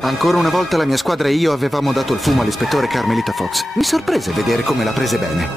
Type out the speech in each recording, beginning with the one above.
Ancora una volta la mia squadra e io avevamo dato il fumo all'ispettore Carmelita Fox. Mi sorprese vedere come la prese bene.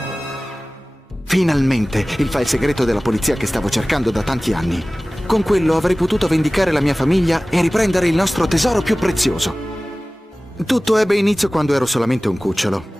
Finalmente il file segreto della polizia che stavo cercando da tanti anni. Con quello avrei potuto vendicare la mia famiglia e riprendere il nostro tesoro più prezioso. Tutto ebbe inizio quando ero solamente un cucciolo.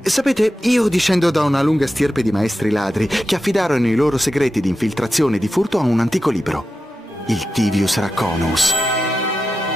Sapete, io discendo da una lunga stirpe di maestri ladri che affidarono i loro segreti di infiltrazione e di furto a un antico libro. Il Tivius Raconus.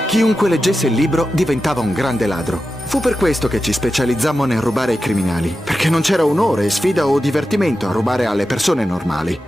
Chiunque leggesse il libro diventava un grande ladro. Fu per questo che ci specializzammo nel rubare ai criminali, perché non c'era onore, sfida o divertimento a rubare alle persone normali.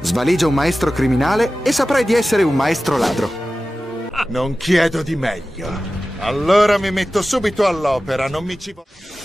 Svaligia un maestro criminale e saprai di essere un maestro ladro. Non chiedo di meglio. Allora mi metto subito all'opera, non mi ci...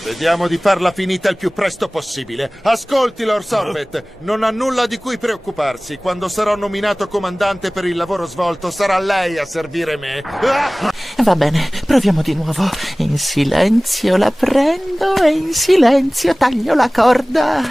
Vediamo di farla finita il più presto possibile. Ascolti, Lord Sorbet, non ha nulla di cui preoccuparsi. Quando sarò nominato comandante per il lavoro svolto, sarà lei a servire me. Ah! Va bene, proviamo di nuovo. In silenzio la prendo e in silenzio taglio la corda.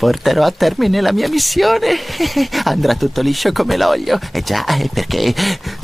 Porterò a termine la mia missione. Andrà tutto liscio come l'olio. E già, è perché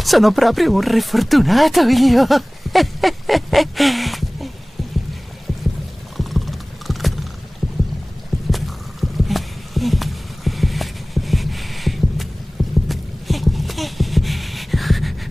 sono proprio un re fortunato io.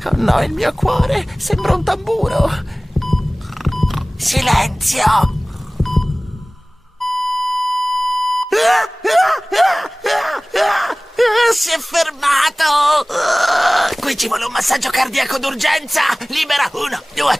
Oh no, il mio cuore sembra un tamburo. Silenzio! Si è fermato! Qui ci vuole un massaggio cardiaco d'urgenza! Libera! Uno, due...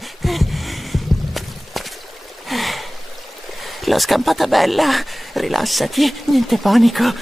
L'ho scampata bella! Rilassati, niente panico!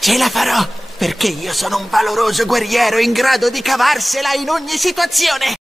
Ce la farò! Perché io sono un valoroso guerriero in grado di cavarsela in ogni situazione!